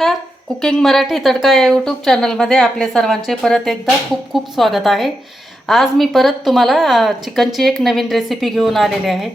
नमस्कार. कुकिंग मराठी तडका या यूट्यूब चॅनलमध्ये आपले सर्वांचे परत एकदा खूप खूप स्वागत आहे. आज मी परत तुम्हाला चिकनची एक नवीन रेसिपी घेऊन आलेली आहे.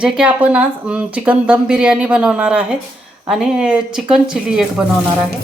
जे की आपण आज चिकन दम बिर्याणी बनवणार आहे आणि चिकन चिली एक बनवणार आहे.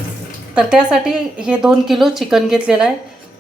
तर त्यासाठी हे दोन किलो चिकन घेतलेलं आहे.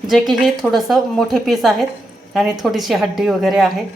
जे की हे थोडंसं मोठे पीस आहेत आणि थोडीशी हड्डी वगैरे आहे.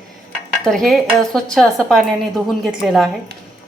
तर हे स्वच्छ असं पाण्याने धुवून घेतलेलं आहे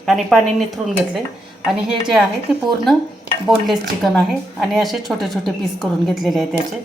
आणि पाणी निथरून घेतले आणि हे जे आहे ते पूर्ण बोनलेस चिकन आहे. आणि असे छोटे छोटे पीस करून घेतलेले आहे त्याचे.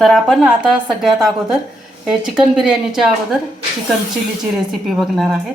तर आपण आता सगळ्यात अगोदर हे चिकन बिर्याणीच्या अगोदर चिकन चिलीची रेसिपी बघणार आहेत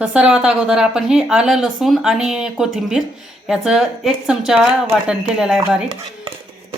तर सर्वात अगोदर आपण ही आलं लसूण आणि कोथिंबीर याचं एक चमचा वाटण केलेलं आहे बारीक.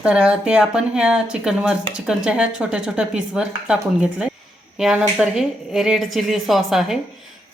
तर ते आपण ह्या चिकनवर चिकनच्या ह्या छोट्या छोट्या पीसवर टाकून घेतलं आहे यानंतर हे रेड चिली सॉस आहे.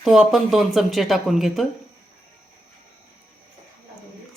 तो आपण दोन चमचे टाकून घेतो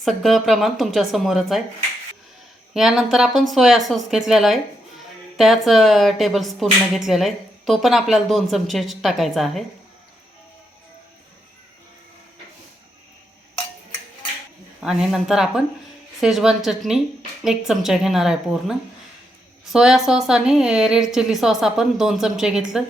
सगळं प्रमाण तुमच्यासमोरच आहे. यानंतर आपण सोया सॉस घेतलेला आहे. त्याच टेबल स्पूननं घेतलेला आहे. तो पण आपल्याला दोन चमचे टाकायचा आहे. आणि नंतर आपण शेजवान चटणी एक चमचा घेणार आहे पूर्ण. सोया सॉस आणि रेड चिली सॉस आपण दोन चमचे घेतलं.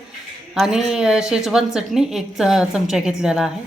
आणि शेजवान चटणी एक च चमचा घेतलेला आहे.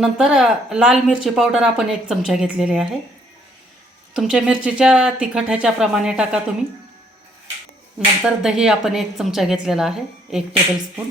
नंतर लाल मिरची पावडर आपण एक चमचा घेतलेली आहे. तुमच्या मिरचीच्या तिखट ह्याच्याप्रमाणे टाका तुम्ही. नंतर दही आपण एक चमचा घेतलेला आहे एक टेबलस्पून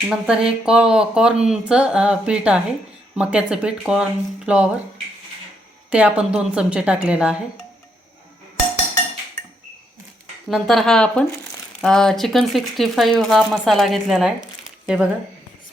नंतर हे कॉ कॉर्नचं पीठ आहे मक्याचं पीठ कॉर्न फ्लॉवर ते आपण दोन चमचे टाकलेलं आहे. नंतर हा आपण चिकन सिक्स्टी फाईव्ह हा मसाला घेतलेला आहे. हे बघा.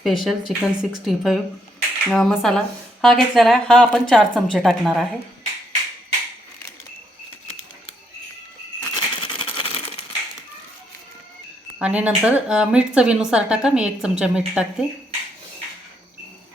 Special chicken sixty five masala. हा घेतलेला आहे. हा आपण चार चमचे टाकणार आहे. आणि नंतर मीठ चवीनुसार टाका. मी एक चमचा मीठ टाकते.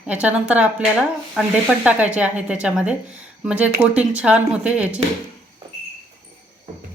याच्यानंतर आपल्याला अंडे पण टाकायचे आहे त्याच्यामध्ये. म्हणजे कोटिंग छान होते याची.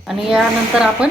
आणि यानंतर आपण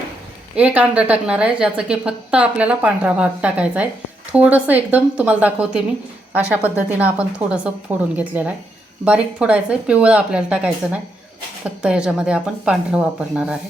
एक अंडं टाकणार आहे ज्याचं की फक्त आपल्याला पांढरा भाग टाकायचा आहे. थोडंसं एकदम तुम्हाला दाखवते मी. अशा पद्धतीनं आपण थोडंसं फोडून घेतलेलं आहे. बारीक फोडायचं आहे पिवळं आपल्याला टाकायचं नाही. फक्त याच्यामध्ये आपण पांढरं वापरणार आहे.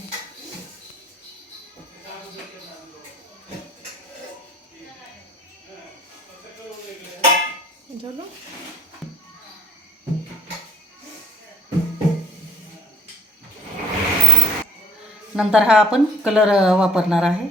नंतर हा आपण कलर वापरणार आहे.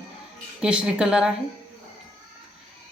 केशरी कलर आहे.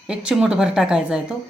एक चिमूटभर टाकायचा आहे तो.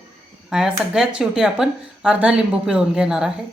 या सगळ्यात शेवटी आपण अर्धा लिंबू पिळून घेणार आहे.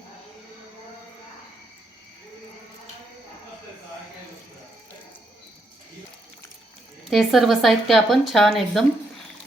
ते सर्व साहित्य आपण छान एकदम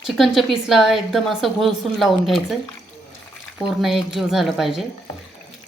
चिकनच्या पीसला एकदम असं घोळसून लावून घ्यायचं. पूर्ण एकजीव झालं पाहिजे.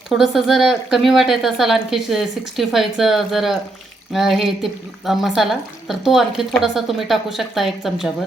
थोडंसं जर कमी वाटायचं असाल आणखी सिक्स्टी फाईव्हचं जर हे ते मसाला तर तो आणखी थोडासा तुम्ही टाकू शकता एक चमच्याभर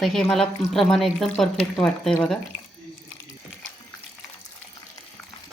तर हे मला प्रमाण एकदम परफेक्ट वाटतं आहे बघा.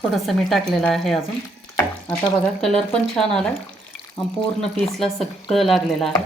थोडंसं मी टाकलेलं आहे अजून. आता बघा कलर पण छान आला आहे पूर्ण पीसला सगळं लागलेलं आहे.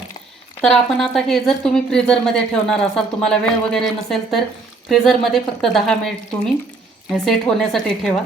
तर आपण आता हे जर तुम्ही फ्रीजरमध्ये ठेवणार असाल तुम्हाला वेळ वगैरे नसेल तर फ्रीजरमध्ये फक्त दहा मिनिट तुम्ही सेट होण्यासाठी ठेवा.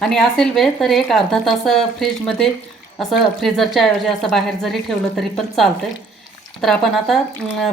आणि असेल वेळ तर एक अर्धा तास फ्रीजमध्ये असं फ्रीजरच्या ऐवजी असं बाहेर जरी ठेवलं तरी पण चालतं आहे तर आपण आता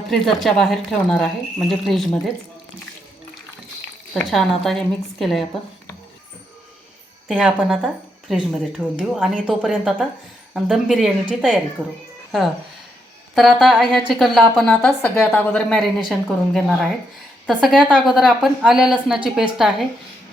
फ्रीजरच्या बाहेर ठेवणार आहे म्हणजे फ्रीजमध्येच तर छान आता हे मिक्स केलं आहे आपण. ते हे आपण आता फ्रीजमध्ये ठेवून देऊ आणि तोपर्यंत आता दम बिर्याणीची तयारी करू. हां. तर आता ह्या चिकनला आपण आता सगळ्यात अगोदर मॅरिनेशन करून घेणार आहे तर सगळ्यात अगोदर आपण आल्या लसणाची पेस्ट आहे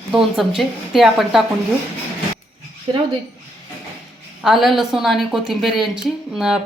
दोन चमचे ते आपण टाकून घेऊ. फिरव दे. आलं लसूण आणि कोथिंबीर यांची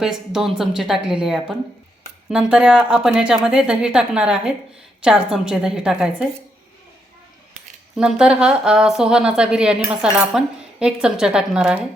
पेस्ट दोन चमचे टाकलेली आहे आपण. नंतर या- आपण याच्यामध्ये दही टाकणार आहेत. चार चमचे दही टाकायचे. नंतर हा सोहनाचा बिर्याणी मसाला आपण एक चमचा टाकणार आहे.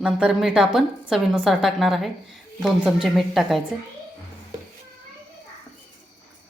नंतर मीठ आपण चवीनुसार टाकणार आहे. दोन चमचे मीठ टाकायचे.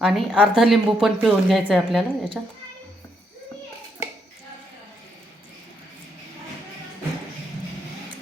आणि अर्धा लिंबू पण पिळून घ्यायचं आहे आपल्याला याच्यात.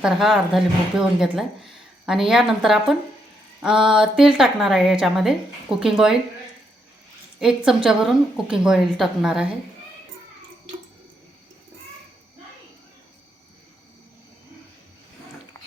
तर हा अर्धा लिंबू पिळून घेतला आहे आणि यानंतर आपण तेल टाकणार आहे याच्यामध्ये कुकिंग ऑइल एक चमचा भरून कुकिंग ऑइल टाकणार आहे.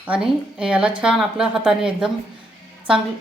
आणि याला छान आपलं हाताने एकदम चांगलं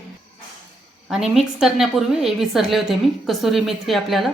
आणि मिक्स करण्यापूर्वी हे विसरले होते मी. कसुरी मेथी आपल्याला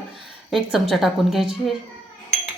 एक चमचा टाकून घ्यायची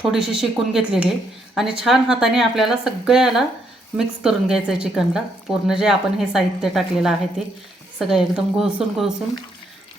थोडीशी शिकून घेतलेली आणि छान हाताने आपल्याला सगळ्याला मिक्स करून घ्यायचं आहे चिकनला. पूर्ण जे आपण हे साहित्य टाकलेलं आहे ते सगळं एकदम घोसून घोसून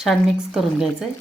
छान मिक्स करून घ्यायचं आहे.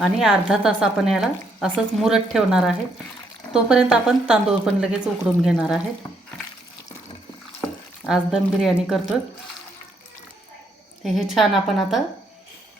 आणि अर्धा तास आपण याला असंच मुरत ठेवणार आहे. तोपर्यंत आपण तांदूळ पण लगेच उकडून घेणार आहे. आज दम बिर्याणी करतो ते हे छान आपण आता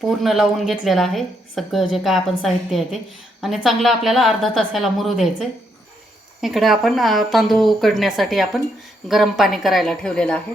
पूर्ण लावून घेतलेलं आहे. सगळं जे काय आपण साहित्य आहे ते. आणि चांगलं आपल्याला अर्धा तास ह्याला मुरू द्यायचं आहे इकडे आपण तांदूळ उकडण्यासाठी आपण गरम पाणी करायला ठेवलेलं आहे.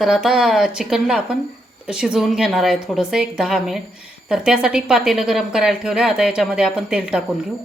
तर आता चिकनला आपण शिजवून घेणार आहे थोडंसं एक दहा मिनिट. तर त्यासाठी पातेलं गरम करायला ठेवलं आहे. आता याच्यामध्ये आपण तेल टाकून घेऊ.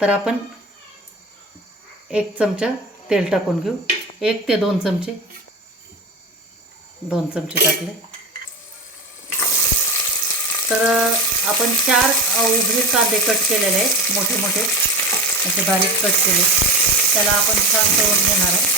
तर आपण एक चमचा तेल टाकून घेऊ. एक ते दोन चमचे. दोन चमचे टाकले. तर आपण चार उभे कांदे कट केलेले आहेत मोठे मोठे. असे बारीक कट केले. त्याला आपण छान तळून घेणार आहोत.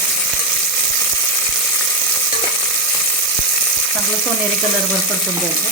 चांगलं सोनेरी कलरवर परतून द्यायचं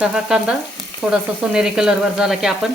तर हा कांदा थोडासा सोनेरी कलरवर झाला की आपण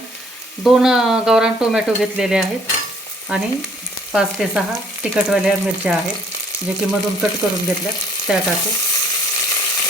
दोन अ, गावरान टोमॅटो घेतलेले आहेत आणि पाच ते सहा तिखटवाल्या मिरच्या आहेत जे की मधून कट करून घेतल्या त्या टाकू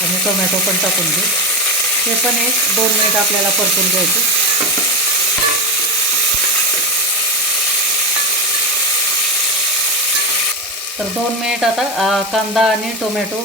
आणि टोमॅटो पण टाकून घेऊ. हे पण एक दोन मिनिट आपल्याला परतून घ्यायचे. तर दोन मिनिट आता कांदा आणि टोमॅटो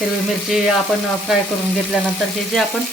हिरवी मिरची आपण फ्राय करून घेतल्यानंतर हे जे आपण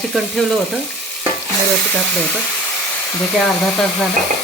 चिकन ठेवलं होतं मिरची टाकलं होतं जे काही अर्धा तास झालं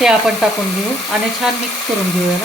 ते आपण टाकून घेऊ आणि छान मिक्स करून घेऊ याला.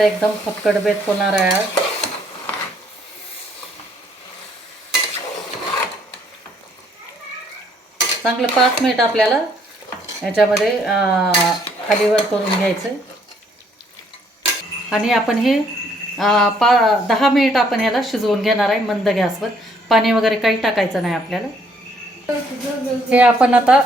मस्त एकदम फक्कडबेत होणार आहे आज. चांगलं पाच मिनिट आपल्याला याच्यामध्ये खालीवर करून घ्यायचं आणि आपण हे पा दहा मिनिट आपण ह्याला शिजवून घेणार आहे मंद गॅसवर. पाणी वगैरे काही टाकायचं नाही आपल्याला. हे आपण आता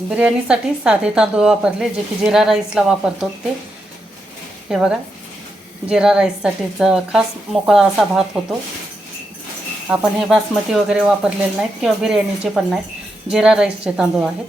बिर्याणीसाठी साधे तांदूळ वापरले जे की जिरा राईसला वापरतो ते. हे बघा. जिरा राईससाठीचा खास मोकळा असा भात होतो. आपण हे बासमती वगैरे वापरलेले नाहीत किंवा बिर्याणीचे पण नाहीत. जिरा राईसचे तांदूळ आहेत.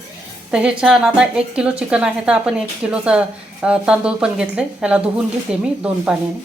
तर हे छान आता एक किलो चिकन आहे तर आपण एक किलोचा तांदूळ पण घेतले. ह्याला धुवून घेते मी दोन पाण्याने.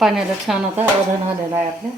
पाण्याला छान आता अवधान आलेलं आहे आपल्या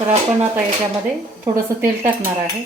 तर आपण आता याच्यामध्ये थोडंसं तेल टाकणार आहे.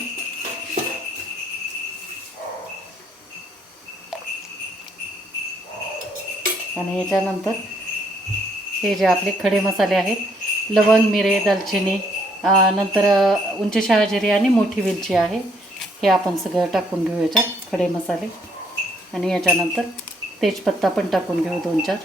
आणि याच्यानंतर हे जे आपले खडे मसाले आहेत लवंग मिरे दालचिनी नंतर अं, उंच शहाजिरी आणि मोठी वेलची आहे हे आपण सगळं टाकून घेऊ याच्यात खडे मसाले. आणि याच्यानंतर तेजपत्ता पण टाकून घेऊ दोन चार.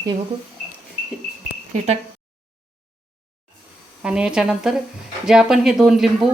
हे बघू. हे- टाक. आणि याच्यानंतर जे आपण हे दोन लिंबू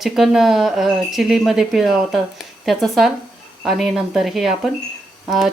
चिकन चिलीमध्ये पि होता त्याचं साल आणि नंतर हे आपण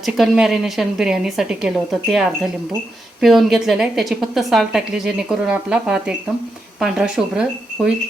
चिकन मॅरिनेशन बिर्याणीसाठी केलं होतं ते अर्धं लिंबू पिळून घेतलेलं आहे. त्याची फक्त साल टाकली जेणेकरून आपला भात एकदम पांढरा शुभ्र होईल.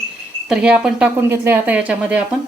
तर हे आपण टाकून घेतले आता याच्यामध्ये आपण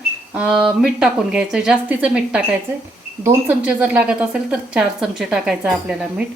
मीठ टाकून घ्यायचं जास्तीचं मीठ टाकायचं दोन चमचे जर लागत असेल तर चार चमचे टाकायचं आपल्याला मीठ.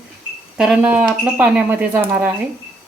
कारण आपलं पाण्यामध्ये जाणार आहे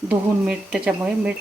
धुवून मीठ. त्याच्यामुळे मीठ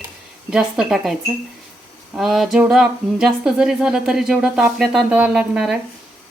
जास्त टाकायचं. जेवढं आप- जास्त जरी झालं तरी जेवढं तर आपल्या तांदळाला लागणार आहे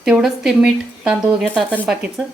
तेवढंच ते मीठ तांदूळ घेतात आणि बाकीचं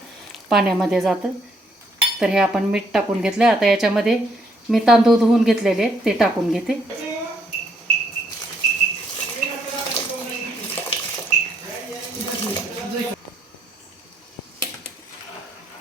पाण्यामध्ये जातं. तर हे आपण मीठ टाकून घेतलं आता याच्यामध्ये मी तांदूळ धुवून घेतलेले आहेत ते टाकून घेते.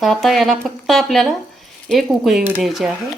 तर आता याला फक्त आपल्याला एक उकळी येऊ द्यायची आहे.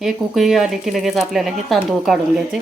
एक उकळी आली की लगेच आपल्याला हे तांदूळ काढून घ्यायचे.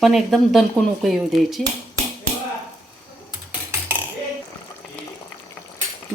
पण एकदम दणकून उकळी येऊ द्यायची.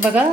बघा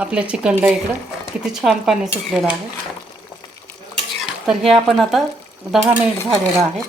आपल्या चिकनला इकडं किती छान पाणी सुटलेलं आहे. तर हे आपण आता दहा मिनिट झालेलं आहे.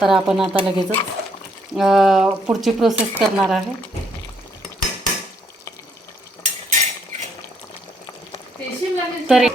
तर आपण आता लगेचच पुढची प्रोसेस करणार आहे. तर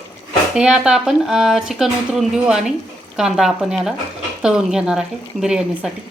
हे आता आपण चिकन उतरून घेऊ आणि कांदा आपण याला तळून घेणार आहे बिर्याणीसाठी.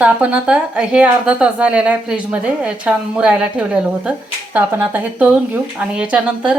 तर आपण आता हे अर्धा तास झालेलं आहे फ्रीजमध्ये. छान मुरायला ठेवलेलं होतं. तर आपण आता हे तळून घेऊ. आणि याच्यानंतर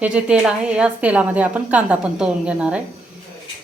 हे जे तेल आहे याच तेलामध्ये आपण कांदा पण तळून घेणार आहे.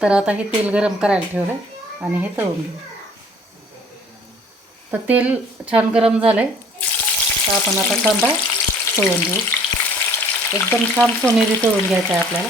तर आता हे तेल गरम करायला ठेवलं आहे आणि हे तळून घेऊ. तर तेल छान गरम झालं आहे तर आपण आता कांदा तळून घेऊ. एकदम छान सोनेरी तळून घ्यायचा आहे आपल्याला.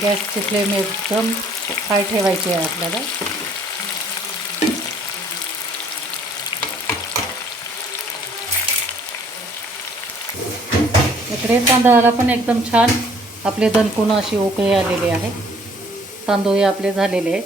गॅसची फ्लेम एकदम हाय ठेवायची आहे आपल्याला. इकडे तांदळाला पण एकदम छान आपले दणकून अशी ओकळी आलेली आहे. तांदूळ हे आपले झालेले आहेत.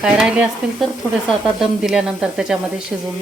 काय राहिले असतील तर थोडंसं आता दम दिल्यानंतर त्याच्यामध्ये शिजून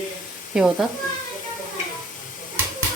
हे होतात.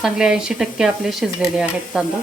चांगले ऐंशी टक्के आपले शिजलेले आहेत तांदूळ.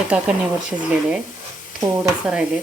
एका कणीवर शिजलेले आहे. थोडंसं राहिले.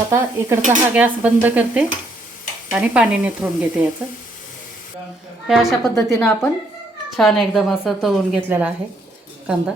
आता इकडचा हा गॅस बंद करते आणि पाणी निथरून घेते याचं. हे अशा पद्धतीनं आपण छान एकदम असं तळून घेतलेलं आहे कांदा.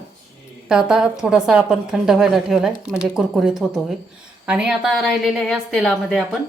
तर आता थोडासा आपण थंड व्हायला ठेवला आहे म्हणजे कुरकुरीत होतो होईल. आणि आता राहिलेल्या ह्याच तेलामध्ये आपण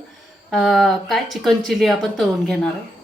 काय चिकन चिली आपण तळून घेणार आहे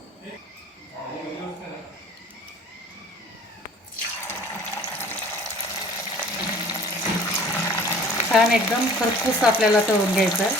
छान एकदम खरपूस आपल्याला तळून घ्यायचं आहे.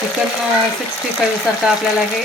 चिकन सिक्स्टी फाईव्हसारखं आपल्याला हे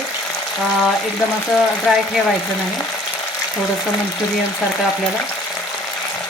एकदम असं ड्राय ठेवायचं नाही. थोडंसं मंचुरियनसारखं आपल्याला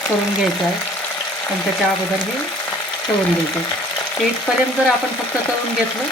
करून घ्यायचं आहे. पण त्याच्या अगोदर हे तळून घ्यायचं आहे. ते इथपर्यंत जर आपण फक्त तळून घेतलं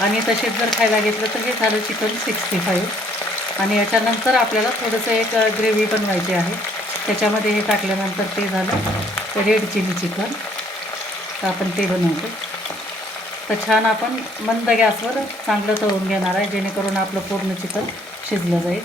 आणि तसेच जर खायला घेतलं तर हे झालं चिकन सिक्स्टी फाईव्ह आणि याच्यानंतर आपल्याला थोडंसं एक ग्रेव्ही बनवायची आहे. त्याच्यामध्ये हे टाकल्यानंतर ते झालं रेड चिली चिकन. तर आपण ते बनवतो. तर छान आपण मंद गॅसवर चांगलं तळून घेणार आहे जेणेकरून आपलं पूर्ण चिकन शिजलं जाईल.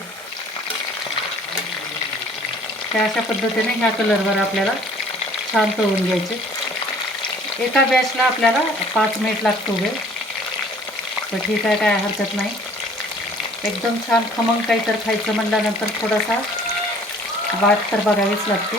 त्या अशा पद्धतीने ह्या कलरवर आपल्याला छान तळून घ्यायचे. एका बॅचला आपल्याला पाच मिनिट लागतो वेळ. तर ठीक आहे काय हरकत नाही. एकदम छान खमंग काही तर खायचं म्हणल्यानंतर थोडासा वाट तर बघावीच लागते.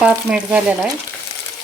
पाच मिनिट झालेला आहे.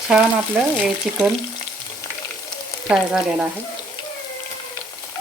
छान आपलं हे चिकन फ्राय झालेलं आहे.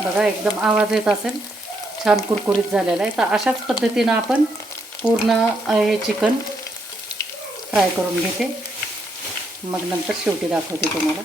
बघा एकदम आवाज येत असेल. छान कुरकुरीत झालेला आहे. तर अशाच पद्धतीनं आपण पूर्ण हे चिकन फ्राय करून घेते. मग नंतर शेवटी दाखवते तुम्हाला.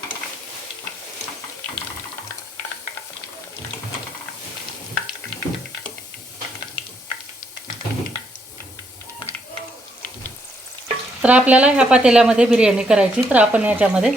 तर आपल्याला ह्या पातेल्यामध्ये बिर्याणी करायची. तर आपण याच्यामध्ये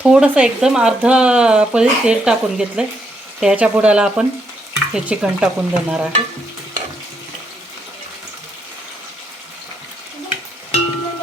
थोडंसं एकदम अर्धा पळी तेल टाकून घेतलं आहे त्याच्या बुडाला आपण हे चिकन टाकून देणार आहे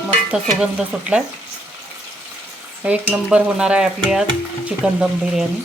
मस्त सुगंध सुटला आहे एक नंबर होणार आहे आपली आज चिकन दम बिर्याणी.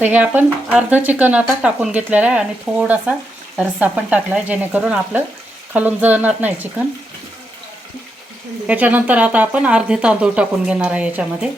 तर हे आपण अर्धं चिकन आता टाकून घेतलेलं आहे आणि थोडासा रस्सा पण टाकला आहे जेणेकरून आपलं खालून जळणार नाही चिकन. याच्यानंतर आता आपण अर्धे तांदूळ टाकून घेणार आहे याच्यामध्ये.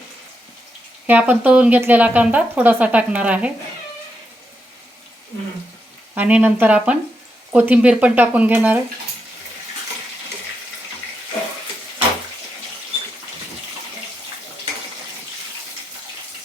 हे आपण तळून घेतलेला कांदा थोडासा टाकणार आहे. आणि नंतर आपण कोथिंबीर पण टाकून घेणार आहे.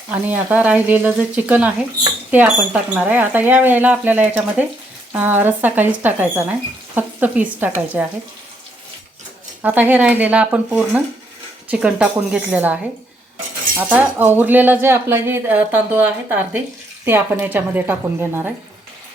आणि आता राहिलेलं जे चिकन आहे ते आपण टाकणार आहे. आता या वेळेला आपल्याला याच्यामध्ये रस्सा काहीच टाकायचा नाही. फक्त पीस टाकायचे आहेत. आता हे राहिलेलं आपण पूर्ण चिकन टाकून घेतलेलं आहे. आता उरलेलं जे आपलं हे तांदूळ आहेत अर्धे ते आपण याच्यामध्ये टाकून घेणार आहे.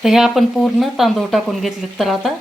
तर हे आपण पूर्ण तांदूळ टाकून घेतले. तर आता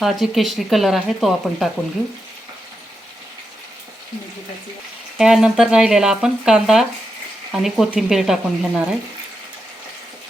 हा जे केशरी कलर आहे तो आपण टाकून घेऊ. यानंतर राहिलेला आपण कांदा आणि कोथिंबीर टाकून घेणार आहे.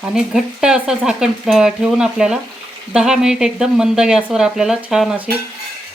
आणि घट्ट असं झाकण ठेवून आपल्याला दहा मिनिट एकदम मंद गॅसवर आपल्याला छान अशी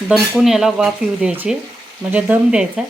दणकून याला वाफ येऊ द्यायची. म्हणजे दम द्यायचा आहे.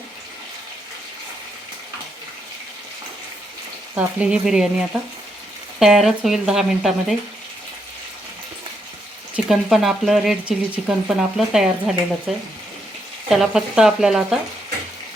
तर आपली ही बिर्याणी आता तयारच होईल दहा मिनटामध्ये. चिकन पण आपलं रेड चिली चिकन पण आपलं तयार झालेलंच आहे. त्याला फक्त आपल्याला आता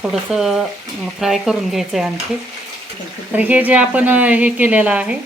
थोडंसं फ्राय करून घ्यायचं आहे आणखी. तर हे जे आपण हे केलेलं आहे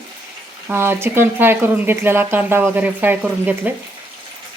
चिकन फ्राय करून घेतलेला कांदा वगैरे फ्राय करून घेतले.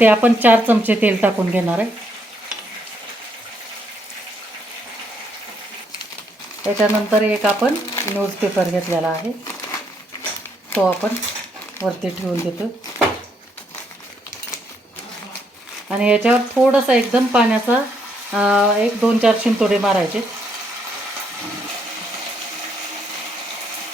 ते आपण चार चमचे तेल टाकून घेणार आहे. त्याच्यानंतर एक आपण न्यूजपेपर घेतलेला आहे. तो आपण वरती ठेवून देतो. आणि याच्यावर थोडंसं एकदम पाण्याचा एक दोन चार शिंतोडे मारायचे.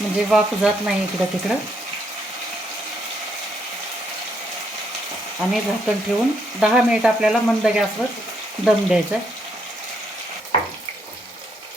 म्हणजे वाफ जात नाही इकडं तिकडं. आणि झाकण ठेवून दहा मिनिट आपल्याला मंद गॅसवर दम द्यायचा आहे.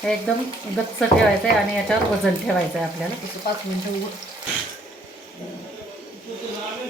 हे एकदम गच्च ठेवायचं आहे आणि याच्यावर वजन ठेवायचं आहे आपल्याला. पाच मिनटं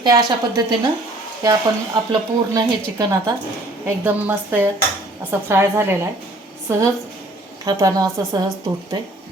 ते अशा पद्धतीनं ते आपण आपलं पूर्ण हे चिकन आता एकदम मस्त असं फ्राय झालेलं आहे. सहज खाताना असं सहज तुटतं आहे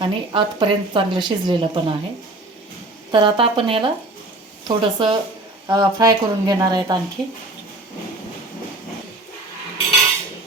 आणि आतपर्यंत चांगलं शिजलेलं पण आहे. तर आता आपण याला थोडंसं फ्राय करून घेणार आहेत आणखी.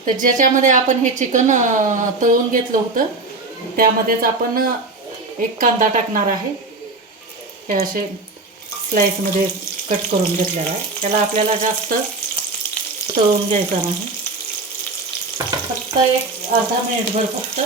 तर ज्याच्यामध्ये आपण हे चिकन तळून घेतलं होतं त्यामध्येच आपण एक कांदा टाकणार आहे. हे असे स्लाईसमध्ये कट करून घेतलेला आहे. त्याला आपल्याला जास्त तळून घ्यायचा नाही. फक्त एक अर्धा मिनिटभर फक्त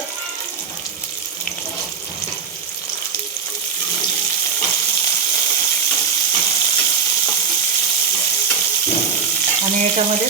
आणि याच्यामध्ये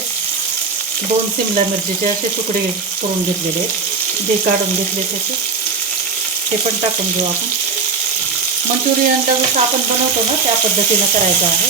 दोन सिमला मिरचीचे असे तुकडे करून घेतलेले आहेत. जे काढून घेतले त्याचे ते पण टाकून घेऊ आपण. मंचुरियनला जसं आपण बनवतो ना त्या पद्धतीनं करायचं आहे.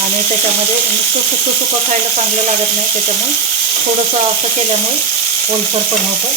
आणि त्याच्यामध्ये नुसतं सुकं सुकं खायला चांगलं लागत नाही त्याच्यामुळे थोडंसं असं केल्यामुळे ओलसर पण होतं.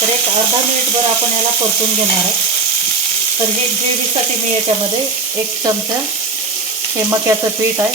तर एक अर्धा मिनिटभर आपण याला परतून घेणार आहे. तर हे ग्रेव्हीसाठी मी याच्यामध्ये एक चमचा हे मक्याचं पीठ आहे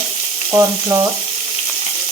कॉर्नफ्लॉवर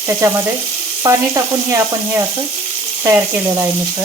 त्याच्यामध्ये पाणी टाकून हे आपण हे असं तयार केलेलं आहे मिश्रण.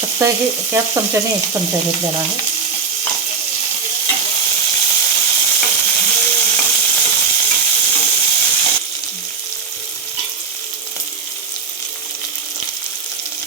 फक्त हे त्याच चमच्याने एक चमचा घेतलेला आहे.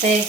ते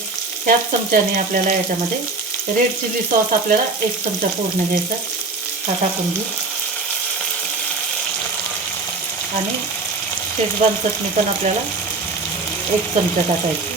त्याच चमच्याने आपल्याला याच्यामध्ये रेड चिली सॉस आपल्याला एक चमचा पूर्ण घ्यायचा. हा टाकून घेऊ. आणि शेजवान चटणी पण आपल्याला एक चमचा टाकायची.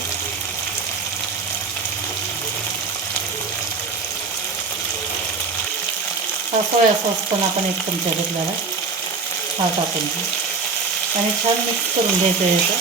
हा सोया सॉस पण आपण एक चमचा घेतलेला हा टाकून आणि छान मिक्स करून घ्यायचं आहे याचं.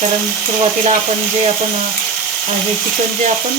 कारण सुरुवातीला आपण जे आपण हे चिकन जे आपण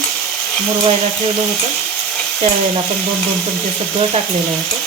मुरवायला ठेवलं होतं त्यावेळेला आपण दोन दोन चमचे सगळं टाकलेलं होतं.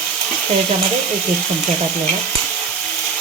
तर याच्यामध्ये एक एक चमचा टाकलेला आहे.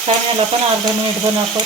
छान याला पण अर्धा मिनिटभर आपण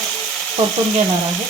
परतून घेणार आहे.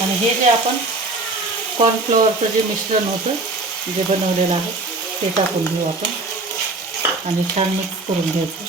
आणि हे जे आपण कॉर्नफ्लॉवरचं जे मिश्रण होतं जे बनवलेलं आहे ते टाकून घेऊ आपण. आणि छान मिक्स करून घ्यायचं.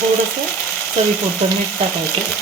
थोडंसं चवीपुरतं मीठ टाकायचं.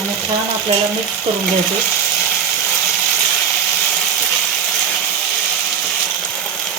आणि छान आपल्याला मिक्स करून घ्यायचं.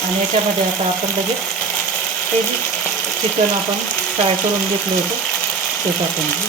आणि याच्यामध्ये आता आपण लगेच ते जी चिकन आपण फ्राय करून घेतलं होतं. ते टाकून घेऊ.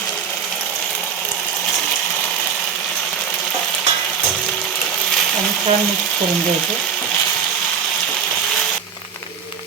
आणि छान मिक्स करून घ्यायचं.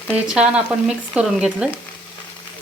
ते हे छान आपण मिक्स करून घेतलं.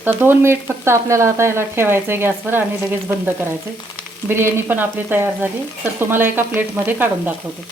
तर दोन मिनिट फक्त आपल्याला आता याला ठेवायचं आहे गॅसवर आणि लगेच बंद करायचं आहे बिर्याणी पण आपली तयार झाली. तर तुम्हाला एका प्लेटमध्ये काढून दाखवते.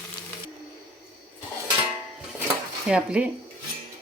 ही आपली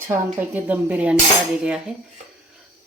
छानपैकी दम बिर्याणी झालेली आहे.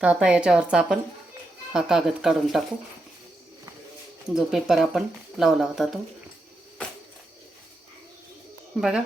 तर आता याच्यावरचा आपण हा कागद काढून टाकू. जो पेपर आपण लावला होता तो. बघा.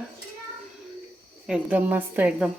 एकदम मस्त एकदम.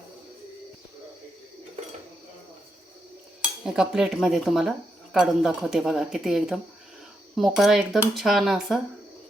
एका प्लेटमध्ये तुम्हाला काढून दाखवते बघा किती एकदम. मोकळा एकदम छान असं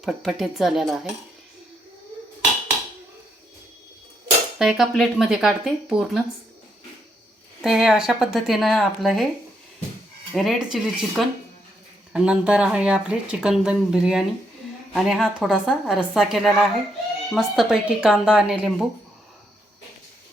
फटफटीत झालेला आहे. तर एका प्लेटमध्ये काढते पूर्णच. तर हे अशा पद्धतीनं आपलं हे रेड चिली चिकन नंतर आहे आपली चिकन दम बिर्याणी. आणि हा थोडासा रस्सा केलेला आहे. मस्तपैकी कांदा आणि लिंबू.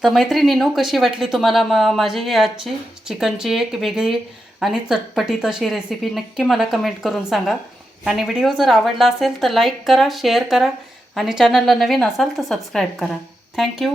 तर मैत्रिणीनो कशी वाटली तुम्हाला मा माझी ही आजची चिकनची एक वेगळी आणि चटपटीत अशी रेसिपी नक्की मला कमेंट करून सांगा. आणि व्हिडिओ जर आवडला असेल तर लाईक करा शेअर करा आणि चॅनलला नवीन असाल तर सबस्क्राईब करा. थँक्यू